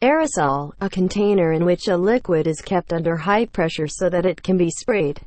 Aerosol, a container in which a liquid is kept under high pressure so that it can be sprayed.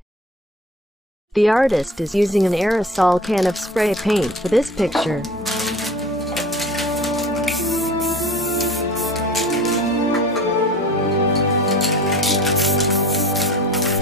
The artist is using an aerosol can of spray paint for this picture.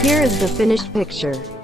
Here is the finished picture.